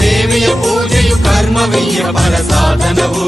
ಸೇವೆಯ ಪೂಜೆಯು ಕರ್ಮವಯ್ಯ ಪರ ಸಾಧನವು.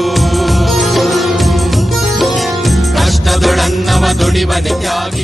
ಕಷ್ಟದೊಡನ್ನವ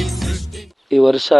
ಸೃಷ್ಟಿ. ಈ ವರ್ಷ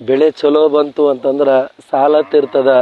ಬೆಳೆ ಚಲೋ ಬಂತು ಅಂತಂದ್ರೆ ಸಾಲ ತೀರ್ತದ.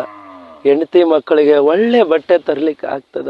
ಹೆಂಡತಿ ಮಕ್ಕಳಿಗೆ ಒಳ್ಳೆ ಬಟ್ಟೆ ತರ್ಲಿಕ್ಕೆ ಆಗ್ತದ.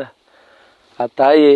ಆ ತಾಯಿ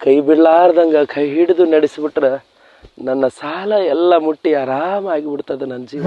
ಕೈ ಬಿಡ್ಲಾರ್ದಂಗ ಕೈ ಹಿಡಿದು ನಡೆಸಿಬಿಟ್ರೆ ನನ್ನ ಸಾಲ ಎಲ್ಲ ಮುಟ್ಟಿ ಆರಾಮಾಗಿ ಬಿಡ್ತದೆ ನನ್ನ ಜೀವ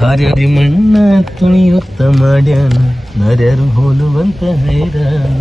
ಹರ್ಯರಿ ಮಣ್ಣ ತುಣಿಯುತ್ತ ಮಾಡ್ಯಾನ. ನರ್ಯರು ಹೋಲುವಂತ ಹೈರಾನ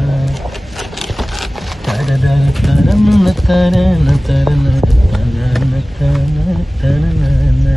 ತರದರ ತರನ ತರನ ತರನ ತರನ ತರನ ತರನ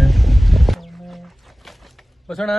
ಬಸಣ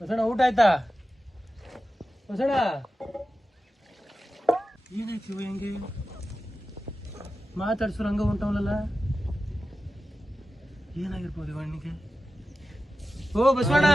ಬಸಣ ಊಟ ಆಯ್ತಾ? ಬಸಣ ಏನಾಯ್ತು ಹೆಂಗೆ? ಮಾತಾಡ್ಸೋರು ಹಂಗ ಉಂಟವಲ್ಲ ಏನಾಗಿರ್ಬೋದು ಇವಣ್ಣಿಗೆ ಓ, ಬಸವಣ್ಣ!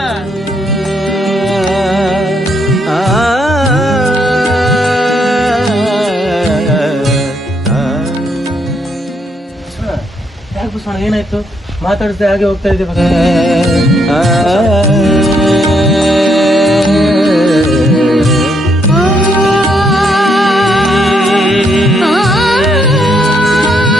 ಯಾಕೆ ಬಸವಣ್ಣ, ಏನಾಯ್ತು? ಮಾತಾಡಿಸ್ದೆ ಹಾಗೆ ಹೋಗ್ತಾ ಇದ್ದೆ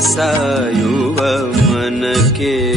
ಸಾಯುವ ಮನಕ್ಕೆ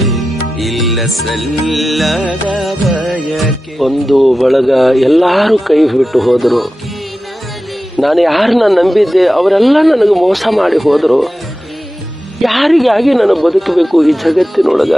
ಇಲ್ಲ ಸಲ್ಲದ ಬಯಕೆ. ಒಂದು ಬಳಗ ಎಲ್ಲಾರು ಕೈ ಬಿಟ್ಟು ಹೋದರು. ನಾನು ಯಾರನ್ನ ನಂಬಿದ್ದೆ ಅವರೆಲ್ಲ ನನಗೆ ಮೋಸ ಮಾಡಿ ಹೋದರು. ಯಾರಿಗಾಗಿ ನಾನು ಬದುಕಬೇಕು ಈ ಜಗತ್ತಿನೊಳಗ?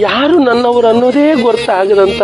ಯಾರು ನನ್ನವರು ಅನ್ನೋದೇ ಗೊತ್ತಾಗದಂತ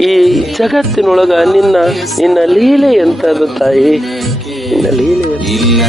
ಈ ಜಗತ್ತಿನೊಳಗ ನಿನ್ನ ನಿನ್ನ ಲೀಲೆ ಎಂತದು ತಾಯಿ? ನಿನ್ನ ಲೀಲೆ ಇಲ್ಲ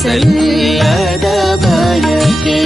ಸಲ್ಲದ ಬಯಕೆ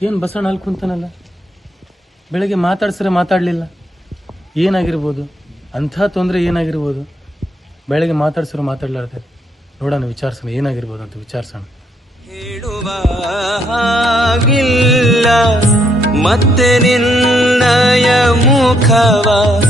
ಏನು ಬಸವಣ್ಣ ಅಲ್ಲಿ ಕುಂತಾನಲ್ಲ? ಬೆಳಗ್ಗೆ ಮಾತಾಡ್ಸ್ರೆ ಮಾತಾಡಲಿಲ್ಲ. ಏನಾಗಿರ್ಬೋದು? ಅಂಥ ತೊಂದರೆ ಏನಾಗಿರ್ಬೋದು? ಬೆಳಗ್ಗೆ ಮಾತಾಡ್ಸ್ರೆ ಮಾತಾಡ್ಲಾರ್ದೆ. ನೋಡೋಣ, ವಿಚಾರಿಸೋಣ. ಏನಾಗಿರ್ಬೋದು ಅಂತ ವಿಚಾರಿಸೋಣ. ಹೇಳುವ ಹಾಗಿಲ್ಲ. ಮತ್ತೆ ನಿನ್ನಯ ಮುಖವ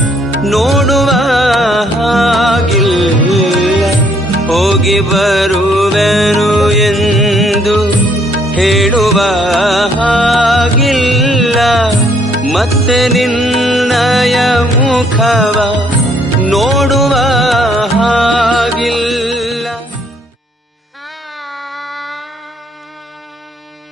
ನೋಡುವ ಹೋಗಿ ಬರುವೆನು ಮತ್ತೆ ನಿನ್ನಯ ಮುಖವ ನೋಡುವ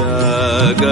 ರಾಗ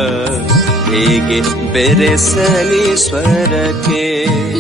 ಹೇಗೆ ಬೆರೆಸಲಿ ಸ್ವರಕ್ಕೆ.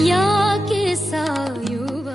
ಯಾಕೆ ಸಾಯುವ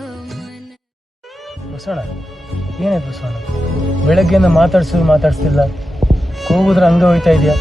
ಬಸವಣ್ಣ ಏನಾಯ್ತು ಬಸವಣ್ಣ? ಬೆಳಗ್ಗೆಯಿಂದ ಮಾತಾಡ್ಸಿದ್ರು ಮಾತಾಡ್ಸ್ತಿಲ್ಲ. ಕೂಗಿದ್ರೆ ಹಂಗೆ ಹೋಯ್ತಾ ಇದೆಯಾ?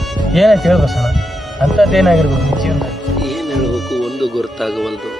ಏನಾಯ್ತು ಹೇಳು ಬಸವಣ್ಣ. ಅಂಥದ್ದೇನಾಗಿರ್ಬೋದು ಜೀವನ ಏನು ಏನ್ ಹೇಳ್ಬೇಕು? ಒಂದು ಗುರುತಾಗವಲ್ದು.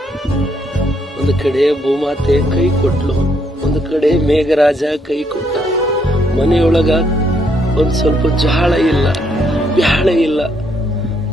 ಒಂದು ಕಡೆ ಭೂಮಾತೆ ಕೈ ಕೊಟ್ಲು. ಒಂದು ಕಡೆ ಮೇಘರಾಜ ಕೈ ಕೊಟ್ಟ. ಮನೆಯೊಳಗ ಒಂದ್ ಸ್ವಲ್ಪ ಜಾಳ ಇಲ್ಲ, ಬ್ಯಾಳ ಇಲ್ಲ.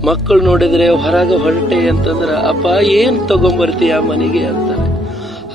ಮಕ್ಕಳು ನೋಡಿದ್ರೆ ಹೊರಗೆ ಹೊರಟೆ ಅಂತಂದ್ರ, ಅಪ್ಪ, ಏನ್ ತಗೊಂಬರ್ತೀಯ ಮನೆಗೆ? ಅಂತಾರೆ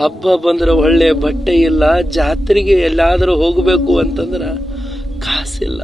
ಹಬ್ಬ ಬಂದ್ರೆ ಒಳ್ಳೆ ಬಟ್ಟೆ ಇಲ್ಲ, ಜಾತ್ರೆಗೆ ಎಲ್ಲಾದರೂ ಹೋಗಬೇಕು ಅಂತಂದ್ರ ಕಾಸಿಲ್ಲ.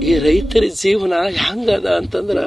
ಈ ರೈತರ ಜೀವನ ಹೆಂಗದ ಅಂತಂದ್ರ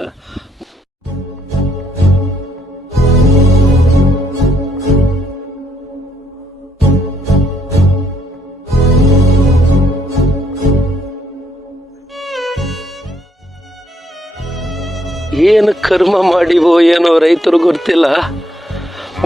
ಏನು ಕರ್ಮ ಮಾಡಿವೋ ಏನೋ ರೈತರು ಗೊತ್ತಿಲ್ಲ.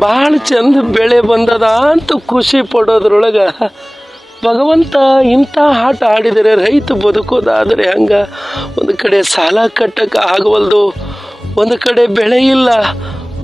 ಭಾಳ ಚಂದ ಬೆಳೆ ಬಂದದ ಅಂತ ಖುಷಿ ಪಡೋದ್ರೊಳಗ ಭಗವಂತ ಇಂಥ ಆಟ ಆಡಿದರೆ ರೈತ ಬದುಕೋದಾದರೆ ಹಂಗ ಒಂದು ಕಡೆ ಸಾಲ ಕಟ್ಟಕ್ಕೆ ಆಗವಲ್ದು, ಒಂದು ಕಡೆ ಬೆಳೆ ಇಲ್ಲ,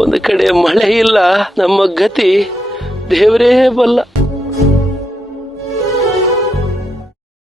ಒಂದು ಕಡೆ ಮಳೆ ಇಲ್ಲ, ನಮ್ಮ ಗತಿ ದೇವರೇ ಬಲ್ಲ.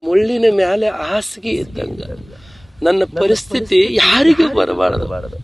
ಮುಳ್ಳಿನ ಮ್ಯಾಲೆ ಹಾಸಿಗೆ ಇದ್ದಂಗ. ನನ್ನ ಪರಿಸ್ಥಿತಿ ಯಾರಿಗೂ ಬರಬಾರದು.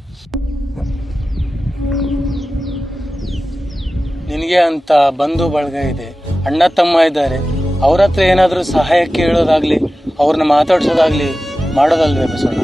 ನಿನಗೆ ಅಂತ ಬಂಧು ಬಳಗ ಇದೆ ಅಣ್ಣ ತಮ್ಮ ಇದ್ದಾರೆ ಅವ್ರ ಹತ್ರ ಏನಾದರೂ ಸಹಾಯ ಕೇಳೋದಾಗ್ಲಿ ಅವ್ರನ್ನ ಮಾತಾಡ್ಸೋದಾಗ್ಲಿ ಮಾಡೋದಲ್ವೇ ಬಸವಣ್ಣ?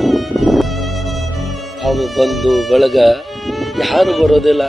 ನಾವು ಬಂಧು ಬಳಗ ಯಾರು ಬರೋದಿಲ್ಲ.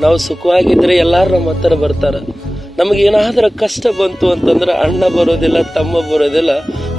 ನಾವು ಸುಖವಾಗಿದ್ರೆ ಎಲ್ಲರೂ ನಮ್ಮ ಹತ್ರ ನಮಗೆ ನಮಗೇನಾದ್ರೂ ಕಷ್ಟ ಬಂತು ಅಂತಂದ್ರೆ ಅಣ್ಣ ಬರೋದಿಲ್ಲ ತಮ್ಮ ಬರೋದಿಲ್ಲ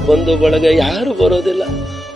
ಬಂಧು ಬಳಗ ಯಾರು ಬರೋದಿಲ್ಲ.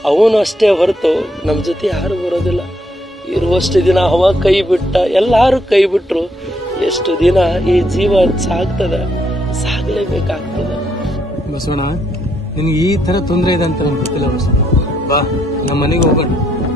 ಅವನು ಅಷ್ಟೇ ಹೊರತು ನಮ್ಮ ಜೊತೆ ಯಾರು ಬರೋದಿಲ್ಲ. ಇರುವಷ್ಟು ದಿನ ಅವ ಕೈ ಬಿಟ್ಟ ಎಲ್ಲರೂ ಕೈ ಬಿಟ್ಟರು ಎಷ್ಟು ದಿನ ಈ ಜೀವ ಸಾಗ್ತದ? ಸಾಗಲೇಬೇಕಾಗ್ತದ. ಬಸವಣ್ಣ, ನಿನಗೆ ಈ ಥರ ತೊಂದರೆ ಇದೆ ಅಂತ ನಂಗೆ ಗೊತ್ತಿಲ್ಲ ಬಸವಣ್ಣ. ಬಾ, ನಮ್ಮ ಮನೆಗೆ ಹೋಗೋಣ.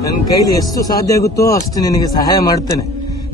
ನನ್ನ ಕೈಲಿ ಎಷ್ಟು ಸಾಧ್ಯ ಆಗುತ್ತೋ ಅಷ್ಟು ನಿನಗೆ ಸಹಾಯ ಮಾಡ್ತೇನೆ.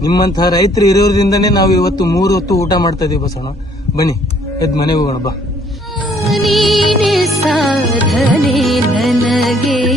ನಿಮ್ಮಂತಹ ರೈತರು ಇರೋದ್ರಿಂದನೇ ನಾವು ಇವತ್ತು ಮೂರು ಹೊತ್ತು ಊಟ ಮಾಡ್ತಾ ಇದೀವಿ ಬಸವಣ್ಣ. ಬನ್ನಿ, ಎದ್ದು ಮನೆಗೆ ಹೋಗೋಣ, ಬಾ. ीन साधने ले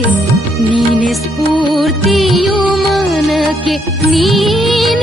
नीनपूर्ति नीन